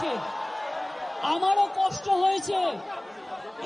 হয়েছে। আমারও কষ্ট হয়েছে।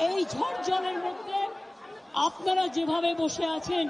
এই ঝড় জলের মধ্যে আপনারা যেভাবে বসে আছেন,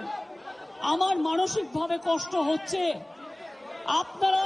আমার মানসিকভাবে কষ্ট হচ্ছে। আপনারা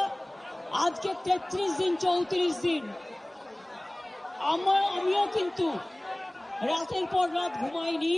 আজকে তেত্রিশ দিন, চৌত্রিশ দিন আমার আমিও কিন্তু রাতের পর রাত ঘুমাইনি,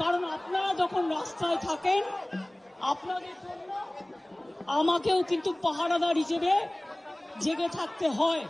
কারণ আপনারা যখন রাস্তায় থাকেন, আপনাদের জন্য আমাকেও কিন্তু পাহারাদার হিসেবে জেগে থাকতে হয়।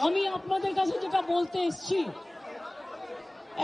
আমি আপনাদের কাছে যেটা বলতে এসছি,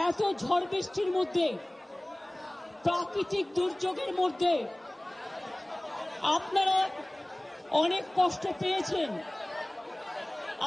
এত ঝড় বৃষ্টির মধ্যে, প্রাকৃতিক দুর্যোগের মধ্যে, আপনারা অনেক কষ্ট পেয়েছেন।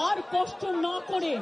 আর কষ্ট না করে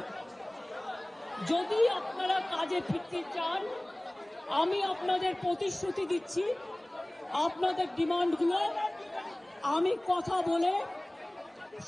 যদি আপনারা কাজে ফিরতে চান, আমি আপনাদের প্রতিশ্রুতি দিচ্ছি, আপনাদের ডিমান্ডগুলো আমি কথা বলে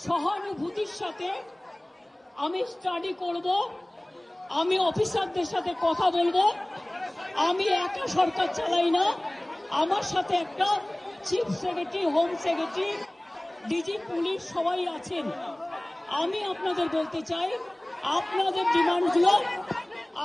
সহানুভূতির সাথে আমি স্টাডি করব, আমি অফিসারদের সাথে কথা বলব, আমি একা সরকার চালাই না, আমার সাথে একটা chief secretary home secretary DG police সবাই আছেন। আমি আপনাদের বলতে চাই, আপনাদের ডিমান্ডগুলো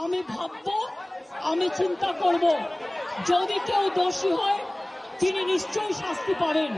আমি ভাববো, আমি চিন্তা করব। যদি কেউ দোষী হয়, তিনি নিশ্চয়ই শাস্তি পাবেন।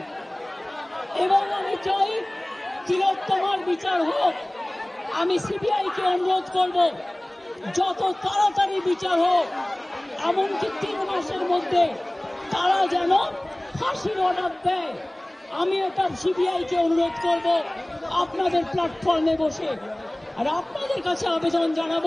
এবং আমি চাই তিলোত্তমার বিচার হোক আমি সিবিআইকে অনুরোধ করব, যত তাড়াতাড়ি বিচার হোক, এমনকি তিন মাসের মধ্যে তারা যেন ফাঁসির অর্ডার দেয়, আমি এটা সিবিআইকে অনুরোধ করব, আপনাদের প্ল্যাটফর্মে বসে। আর আপনাদের কাছে আবেদন জানাব,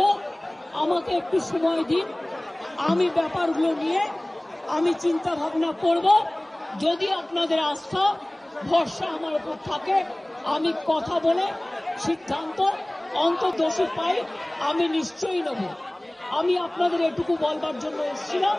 আমাকে একটু সময় দিন, আমি ব্যাপারগুলো নিয়ে আমি চিন্তা ভাবনা করব, যদি আপনাদের আস্থা, ভরসা আমার উপর থাকে, আমি কথা বলে সিদ্ধান্ত অন্তর্দোষী পাই আমি নিশ্চয়ই নেব। আমি আপনাদের এটুকু বলবার জন্য এসেছিলাম।